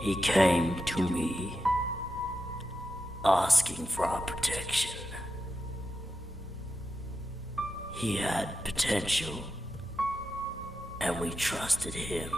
He came to me asking for our protection. He had potential, and we trusted him.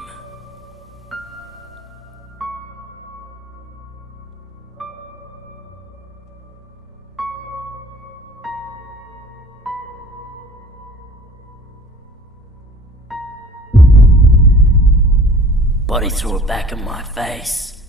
He threw it back in my face,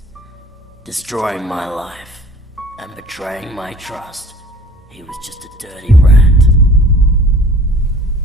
destroying my life and betraying my trust. He was just a dirty rat.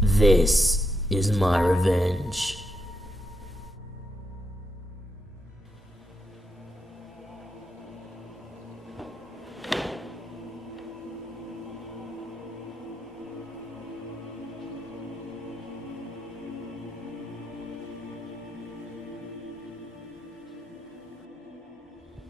This is my revenge.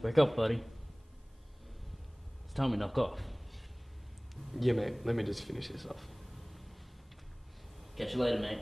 Wake up, buddy. It's time we knock off. Yeah, mate, let me just finish this off. Catch you later, mate.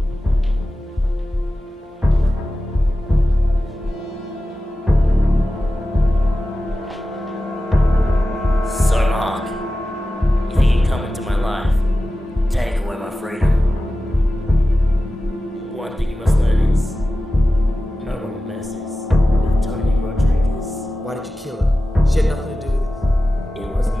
She had nothing to do with it. It was an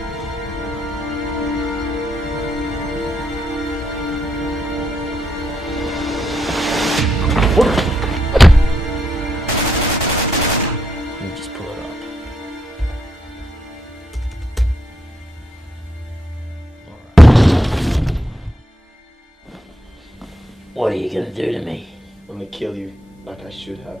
do to me? I'm gonna kill you like I should have.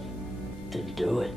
Then do it.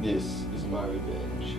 This is my revenge.